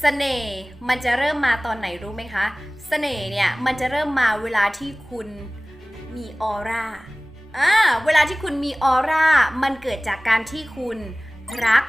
เสน่ห์มันจะเริ่มมาตอนไหนรู้ไหมคะเสน่ห์เนี่ยมันจะเริ่มมาเวลาที่คุณมีออร่าอ่าเวลาที่คุณมีออร่ามันเกิดจากการที่คุณรัก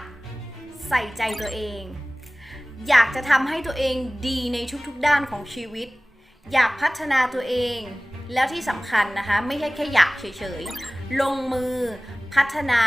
ใส่ใจตัวเอง อยากจะทำให้ตัวเองดีในทุกๆด้านของชีวิต อยากพัฒนาตัวเอง แล้วที่สำคัญนะคะ ไม่ใช่แค่อยากเฉยๆ ลงมือพัฒนา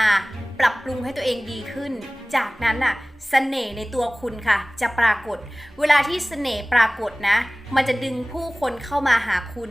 ปรับปรุงให้ตัวเองดีขึ้น จากนั้นน่ะเสน่ห์ในตัวคุณค่ะ จะปรากฏ เวลาที่เสน่ห์ปรากฏนะ มันจะดึงผู้คนเข้ามาหาคุณ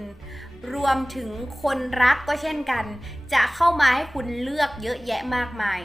รวมถึงคนรักก็เช่นกัน จะเข้ามาให้คุณเลือกเยอะแยะมากมาย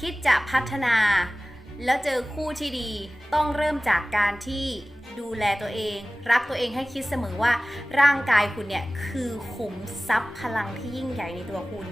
คิดจะพัฒนา แล้วเจอคู่ที่ดีต้องเริ่มจากการที่ ดูแลตัวเอง รักตัวเองให้คิดเสมอว่าร่างกายคุณเนี่ยคือขุมทรัพย์พลังที่ยิ่งใหญ่ในตัวคุณ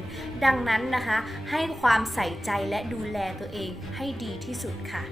ดังนั้นนะคะ ให้ความใส่ใจและดูแลตัวเองให้ดีที่สุดค่ะ